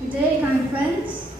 Good day, kind friends.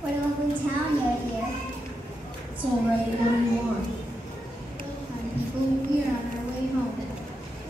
What a lovely town you have here. It's. What do you? Kind people, we are on our way home.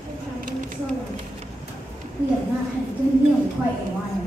We're traveling slowly. We have not had a good meal in quite a while.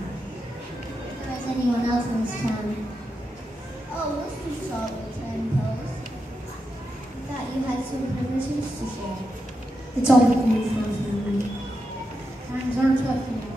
If there is anyone else in this town. Oh, what's your salt return post? Thought you had some privileges to share. It's all the news for family. Times are tough now.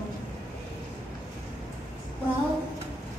Well,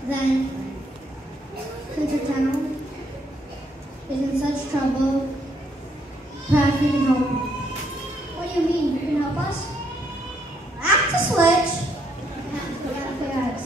then, since the town is in such trouble, perhaps we can help. What do you mean? You can help us? Ah, Act a switch! We gotta figure out,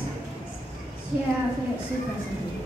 figure out, figure soup recipe.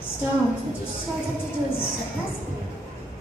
Stones, what you stones have to do with a?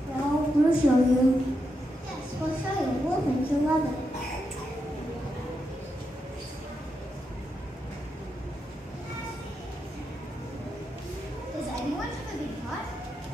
Well, we'll show you. Yes, we'll show you. We'll make you love it. Does anyone have a big pot?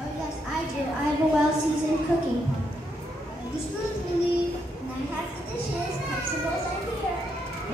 Oh yes, I do. I have a well-seasoned cooking pot. Uh, The spoons we need, and I the dishes. Vegetables are here.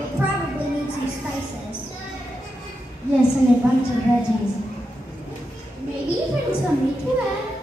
It probably needs some spices. Yes, and a bunch of veggies. Maybe even some meat to add.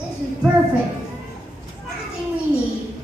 This is perfect. Everything we need.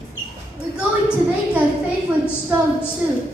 We're going to make a favorite stone soup.